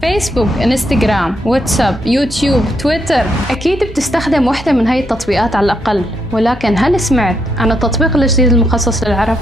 فيسبوك، انستغرام، واتساب، يوتيوب، تويتر أكيد بتستخدم وحدة من هاي التطبيقات على الأقل. ولكن هل سمعت عن التطبيق الجديد المخصص للعرب؟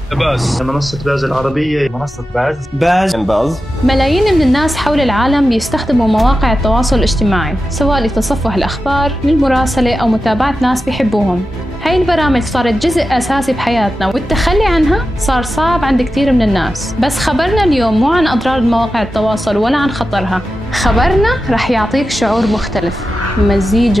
باز. منصة باز العربية. منصة باز. باز. باز. ملايين من الناس حول العالم بيستخدموا مواقع التواصل الاجتماعي سواء لتصفح الأخبار، للمراسلة أو متابعة ناس بيحبوهم. هاي البرامج صارت جزء أساسي بحياتنا والتخلي عنها صار صعب عند كثير من الناس. بس خبرنا اليوم مو عن أضرار مواقع التواصل ولا عن خطرها. خبرنا رح يعطيك شعور مختلف مزيج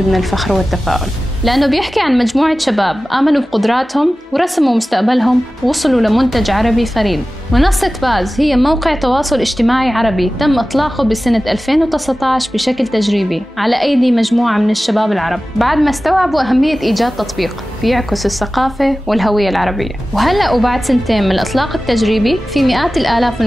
من الفخر والتفاؤل. لأنه بيحكي عن مجموعة شباب آمنوا بقدراتهم ورسموا مستقبلهم ووصلوا لمنتج عربي فريد. منصة باز هي موقع تواصل اجتماعي عربي تم إطلاقه بسنة 2019 بشكل تجريبي على أيدي مجموعة من الشباب العرب. بعد ما استوعبوا أهمية إيجاد تطبيق بيعكس الثقافة والهوية العربية. وهلأ وبعد سنتين من الإطلاق التجريبي في مئات الآلاف من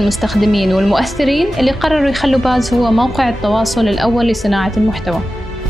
المستخدمين والمؤثرين اللي قرروا يخلوا باز هو موقع التواصل الأول لصناعة المحتوى.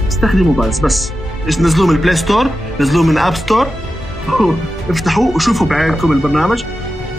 استخدموا باز بس. نزلوه من ال Play Store نزلوه من App Store افتحوه وشوفوا بعينكم البرنامج.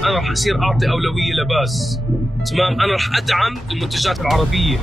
أنا راح أصير أعطي أولوية لباز تمام؟ أنا راح أدعم المنتجات العربية.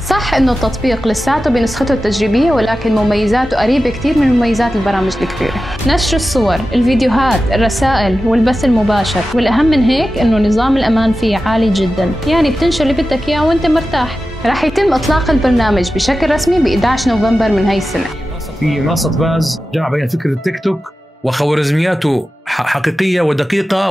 صح إنه التطبيق لساته بنسخته التجريبية ولكن مميزاته قريبة كثير من مميزات البرامج الكبيرة. نشر الصور الفيديوهات الرسائل والبث المباشر. والأهم من هيك إنه نظام الأمان فيه عالي جدا. يعني بتنشر اللي بدك إياه وأنت مرتاح. رح يتم إطلاق البرنامج بشكل رسمي ب 11 نوفمبر من هاي السنة. في منصه باز جمع بين فكرة التيك توك وخوارزمياته حقيقية ودقيقة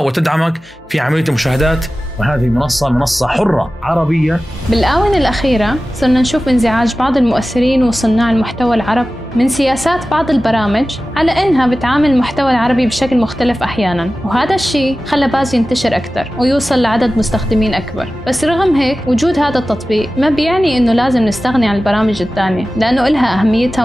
وتدعمك في عملية المشاهدات. وهذه منصة منصة حرة عربية. بالآونة الأخيرة صرنا نشوف انزعاج بعض المؤثرين وصناع المحتوى العرب. من سياسات بعض البرامج على إنها بتعامل المحتوى العربي بشكل مختلف أحيانا. وهذا الشيء خلى باز ينتشر أكثر ويوصل لعدد مستخدمين أكبر. بس رغم هيك وجود هذا التطبيق ما بيعني إنه لازم نستغني عن البرامج الثانية لأنه إلها أهميتها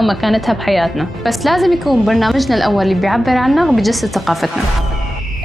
ومكانتها بحياتنا. بس لازم يكون برنامجنا الأول اللي بيعبر عنا وبيجسد ثقافتنا.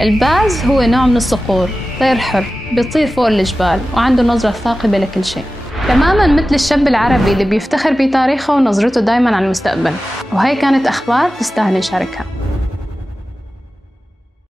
الباز هو نوع من الصقور طير حر بيطير فوق الجبال وعنده نظرة ثاقبة لكل شيء. تماما مثل الشاب العربي اللي بيفتخر بتاريخه ونظرته دايما عن المستقبل. وهي كانت أخبار تستاهل نشاركها.